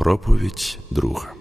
Проповідь друга.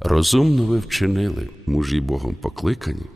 Розумно ви вчинили, мужі Богом покликані,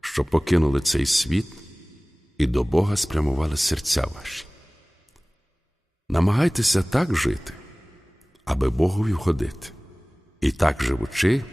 що покинули цей світ і до Бога спрямували серця ваші. Намагайтеся так жити, аби Богові входити. І так живучи,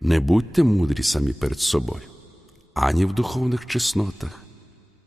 не будьте мудрі самі перед собою, ані в духовних чеснотах,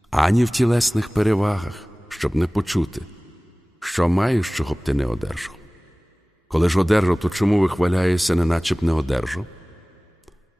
ані в тілесних перевагах, щоб не почути, що маєш, чого б ти не одержав. Коли ж одержав, то чому вихваляєшся, неначе б не одержав?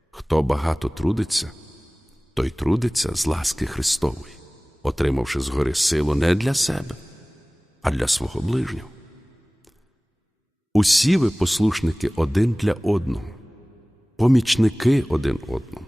Хто багато трудиться, той трудиться з ласки Христової, отримавши згори силу не для себе, а для свого ближнього. Усі ви послушники один для одного, помічники один одному,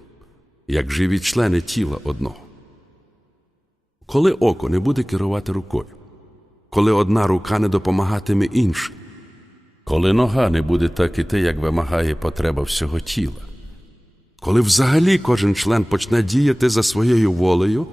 як живі члени тіла одного. Коли око не буде керувати рукою, коли одна рука не допомагатиме іншій, коли нога не буде так іти, як вимагає потреба всього тіла, коли взагалі кожен член почне діяти за своєю волею,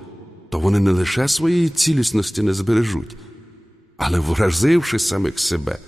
то вони не лише своєї цілісності не збережуть, але вразивши самих себе,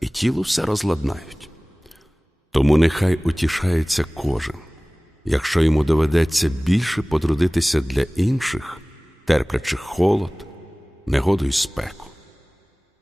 і тіло все розладнають. Тому нехай утішається кожен, якщо йому доведеться більше потрудитися для інших, терплячи холод, негоду і спеку.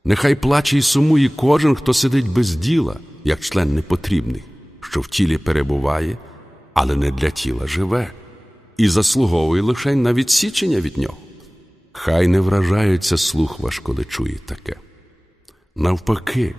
Нехай плаче і сумує кожен, хто сидить без діла, як член непотрібний, що в тілі перебуває, але не для тіла живе, і заслуговує лише на відсічення від нього. Хай не вражається слух ваш, коли чує таке. Навпаки,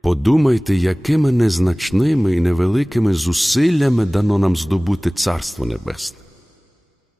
подумайте, якими незначними і невеликими зусиллями дано нам здобути Царство Небесне.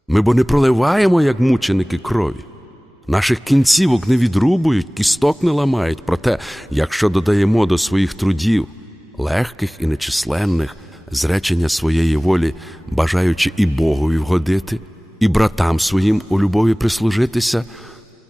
Ми бо не проливаємо, як мученики крові. Наших кінцівок не відрубують, кісток не ламають. Проте, якщо додаємо до своїх трудів, легких і нечисленних, зречення своєї волі, бажаючи і Богові вгодити, і братам своїм у любові прислужитися,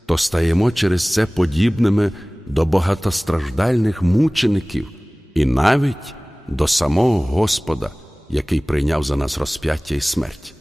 то стаємо через це подібними до багатостраждальних мучеників і навіть до самого Господа, який прийняв за нас розп'яття і смерть.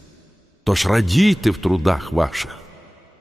Тож радійте в трудах ваших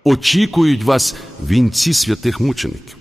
очікують вас вінці святих мучеників.